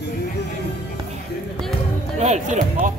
Go ahead, sit up, Paul.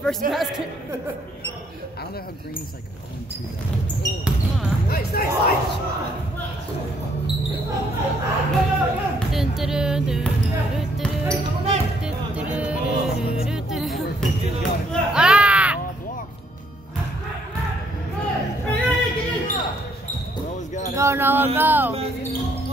First basket. I don't know how Green's like 0 2 Nice, nice, nice. Go, Noah, go.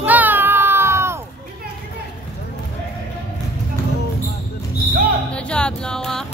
No! Good job, Noah.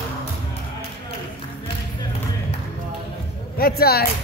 That's right.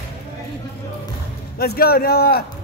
Let's go, Noah.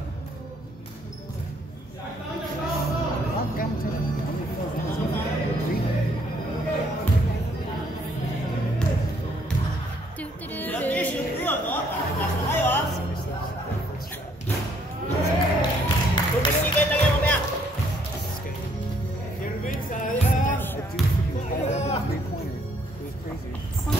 three pointer. It was crazy. Oh,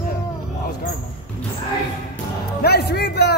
yeah. I was guarding him. Nice rebound!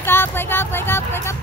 Wake up, wake up, wake up, wake up.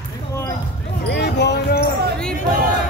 Three pointer. Three pointer.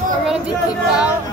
We're gonna be kicked out.